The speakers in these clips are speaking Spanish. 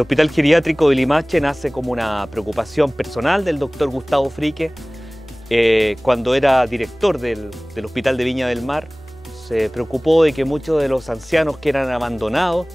El Hospital Geriátrico de Limache nace como una preocupación personal del doctor Gustavo Frique eh, cuando era director del, Hospital de Viña del Mar. Se preocupó de que muchos de los ancianos que eran abandonados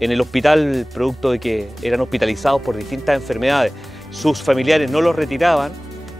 en el hospital, producto de que eran hospitalizados por distintas enfermedades, sus familiares no los retiraban,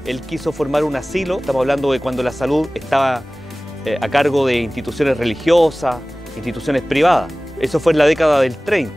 él quiso formar un asilo, estamos hablando de cuando la salud estaba eh, a cargo de instituciones religiosas, instituciones privadas. Eso fue en la década del 30.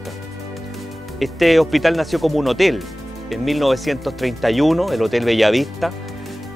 Este hospital nació como un hotel en 1931, el Hotel Bellavista,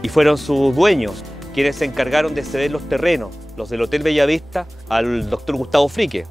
y fueron sus dueños quienes se encargaron de ceder los terrenos, los del Hotel Bellavista, al doctor Gustavo Frique,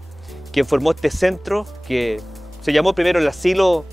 quien formó este centro que se llamó primero el asilo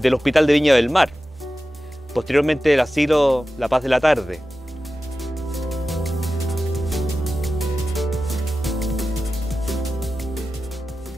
del Hospital de Viña del Mar, posteriormente el asilo La Paz de la Tarde.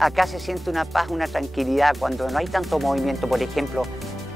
Acá se siente una paz, una tranquilidad cuando no hay tanto movimiento, por ejemplo,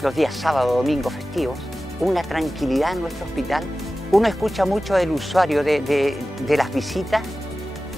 los días sábado, domingo, festivos, una tranquilidad en nuestro hospital. Uno escucha mucho del usuario de, las visitas,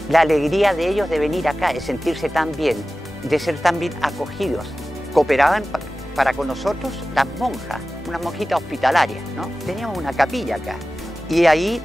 la alegría de ellos de venir acá, de sentirse tan bien, de ser tan bien acogidos. Cooperaban para con nosotros las monjas, unas monjitas hospitalarias, ¿no? Teníamos una capilla acá y ahí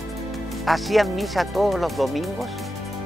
hacían misa todos los domingos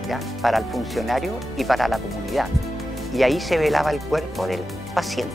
¿ya? para el funcionario y para la comunidad. Y ahí se velaba el cuerpo del paciente,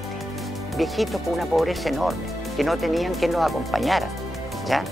viejitos con una pobreza enorme, que no tenían quien los acompañara. ¿ya?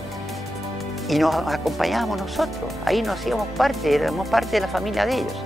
Y nos acompañábamos nosotros, ahí nos hacíamos parte, éramos parte de la familia de ellos.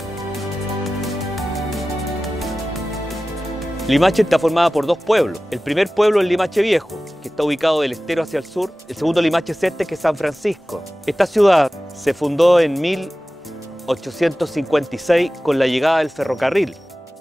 Limache está formada por dos pueblos. El primer pueblo es Limache Viejo, que está ubicado del estero hacia el sur. El segundo Limache Este, que es San Francisco. Esta ciudad se fundó en 1856 con la llegada del ferrocarril.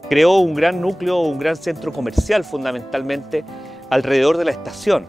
Creó un gran núcleo, un gran centro comercial fundamentalmente alrededor de la estación.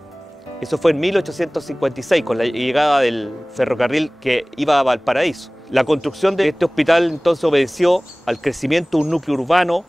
Eso fue en 1856 con la llegada del ferrocarril que iba a Valparaíso. La construcción de este hospital entonces obedeció al crecimiento de un núcleo urbano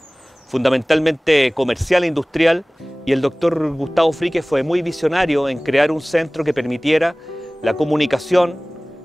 fundamentalmente comercial e industrial, y el doctor Gustavo Frique fue muy visionario en crear un centro que permitiera la comunicación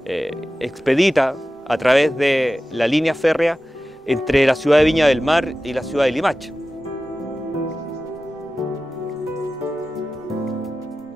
eh, expedita a través de la línea férrea entre la ciudad de Viña del Mar y la ciudad de Limache.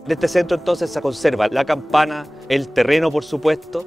En este centro entonces se conserva la campana, el terreno por supuesto,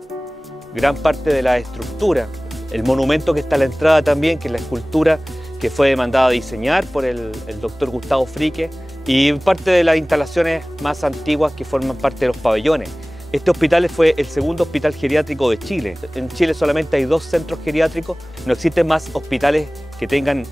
gran parte de la estructura, el monumento que está a la entrada también, que es la escultura que fue demandada a diseñar por el, doctor Gustavo Frique y parte de las instalaciones más antiguas que forman parte de los pabellones. Este hospital fue el segundo hospital geriátrico de Chile. En Chile solamente hay dos centros geriátricos, no existen más hospitales que tengan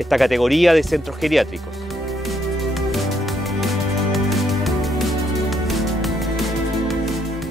esta categoría de centros geriátricos.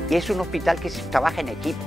Es un hospital que trabaja en equipo.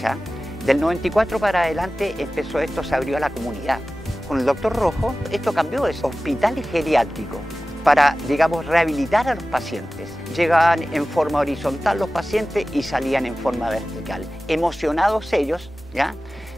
¿ya? Del 94 para adelante empezó esto, se abrió a la comunidad. Con el doctor Rojo, esto cambió, es hospital geriátrico para, digamos, rehabilitar a los pacientes. Llegaban en forma horizontal los pacientes y salían en forma vertical. Emocionados ellos, ¿ya?,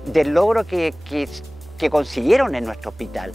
del logro que, que, consiguieron en nuestro hospital.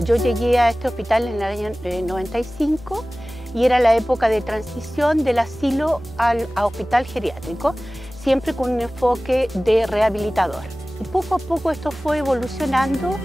Yo llegué a este hospital en el año 95 y era la época de transición del asilo al hospital geriátrico, siempre con un enfoque de rehabilitador. Y poco a poco esto fue evolucionando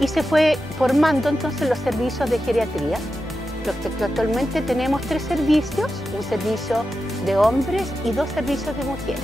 y se fue formando entonces los servicios de geriatría. Actualmente tenemos tres servicios, un servicio de hombres y dos servicios de mujeres,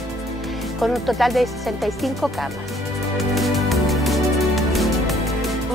con un total de 65 camas.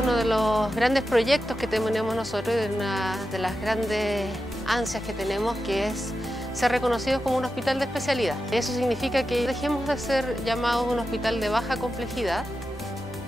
Uno de los grandes proyectos que tenemos nosotros, una de las grandes ansias que tenemos, que es ser reconocidos como un hospital de especialidad. Eso significa que dejemos de ser llamados un hospital de baja complejidad,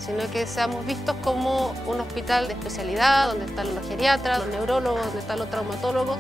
sino que seamos vistos como un hospital de especialidad, donde están los geriatras, los neurólogos, donde están los traumatólogos,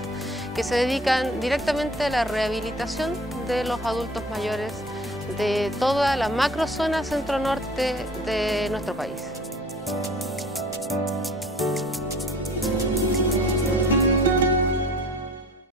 que se dedican directamente a la rehabilitación de los adultos mayores de toda la macrozona centro-norte de nuestro país.